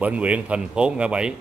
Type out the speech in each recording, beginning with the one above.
bệnh viện thành phố ngã bảy.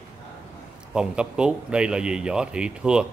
Phòng cấp cứu, đây là gì võ thị thưa,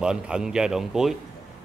bệnh thận giai đoạn cuối.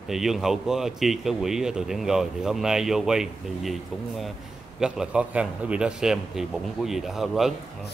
Thì dương hậu có chi cái quỹ từ thiện rồi, thì hôm nay vô quay thì gì cũng ờ, rất là khó khăn. Bởi vì đã xem thì bụng của gì đã hơi lớn. Ờ,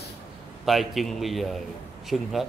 tay chân bây giờ sưng hết.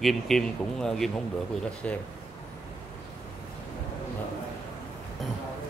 Ghim kim cũng ờ, ghim không được vì đã xem.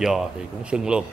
Giò thì cũng sưng luôn.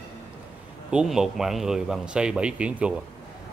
Cuốn một mạng người bằng xây bảy kiển chùa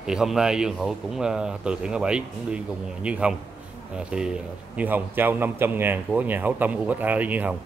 thì hôm nay Dương Hậu cũng ờ, từ thiện ở bảy cũng đi cùng Như Hồng. À, thì ờ, Như Hồng trao 500 ngàn của nhà hảo tâm USA đi Như Hồng.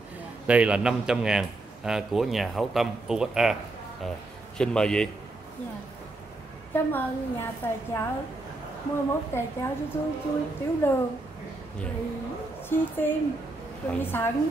Đây là 500 ngàn à, của nhà hảo tâm USA à, xin mời chị Dạ. Cảm ơn nhà tài trợ. Mua một tài trợ cho tôi tôi tiểu đường. Dạ. rồi suy tim rồi bị thận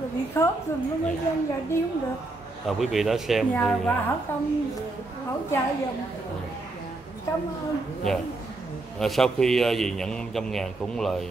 rồi bị khớp rồi nó mới dân giờ đi không được. À, quý vị đã xem nhờ thì bà à, hảo tâm hỗ trợ giùm cảm ơn. Dạ. à, sau khi à, dì nhận 500 ngàn cũng lời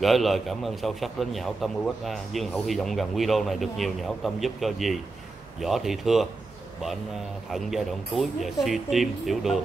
gửi lời cảm ơn sâu sắc đến nhà hảo tâm USA Dương Hậu hy vọng rằng video này được nhiều nhà hảo tâm giúp cho dì Võ Thị Thưa bệnh à, thận giai đoạn cuối và suy tim tiểu đường.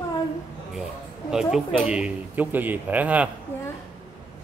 Rồi. thôi chúc cho dì chúc cho dì khỏe ha. Dạ.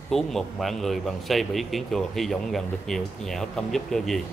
Cứu một mạng người bằng xây bảy kiến chùa hy vọng rằng được nhiều nhà hảo tâm giúp cho gì?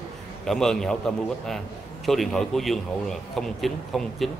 Cảm ơn nhà hảo tâm USA số điện thoại của Dương Hậu là 090909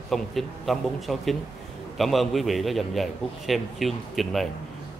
8469 cảm ơn quý vị đã dành vài phút xem chương trình này.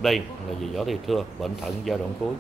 Đây là gì Võ Thị Thưa, bệnh thận giai đoạn cuối.